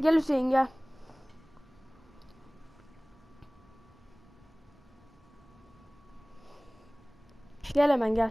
Gel Hüseyin gel. Gel hemen gel.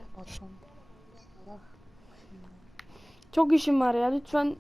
Çok işim var ya lütfen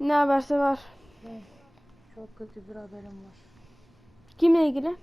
ne haberse var. çok kötü bir haberim var. Kimle ilgili?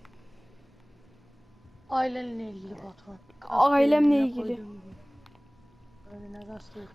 Ailenle ilgili patron. Ailemle ilgili.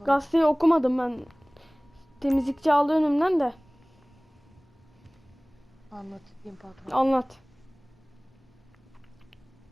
Gazeteyi okumadım ben. Temizlikçi aldı önümden de. Anlatayım patron. Anlat.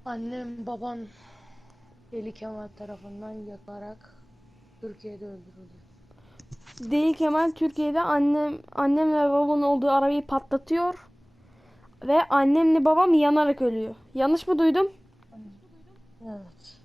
Annem baban Deli Kemal tarafından yakalarak Türkiye'de öldürüldü. Değil Kemal Türkiye'de annem annemle babamın olduğu arabayı patlatıyor. Ve annemle babam yanarak ölüyor. Yanlış mı duydum? Evet.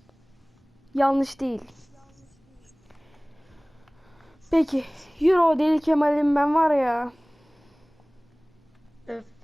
Yanlış değil. Peki. Euro Deli Kemal'im ben var ya.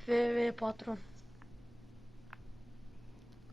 Ve patron.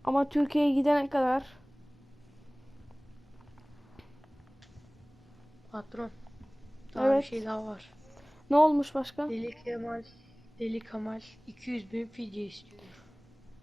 Ama Türkiye'ye gidene kadar Patron. Daha Evet. bir şey daha var. ne olmuş başka? Deli Kemal, Deli Kemal 200 bin fidye istiyor.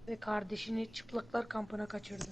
Ve kardeşini çıplaklar kampına kaçırdı.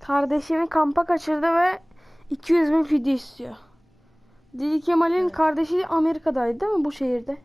Kardeşimi kampa kaçırdı ve 200 bin fidye istiyor. Deli Kemal'in Evet. kardeşi Amerika'daydı değil mi bu şehirde?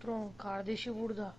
Patron kardeşi burada.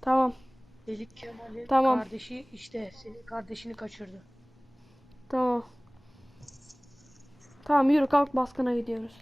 Tamam. Deli Kemal'in Tamam. kardeşi işte senin kardeşini kaçırdı. Tamam. Tamam yürü kalk baskına gidiyoruz.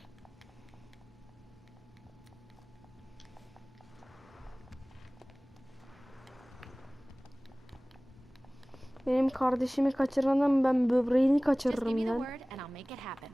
Benim kardeşimi kaçıranın ben böbreğini Just give kaçırırım me the ya. word and I'll make it happen.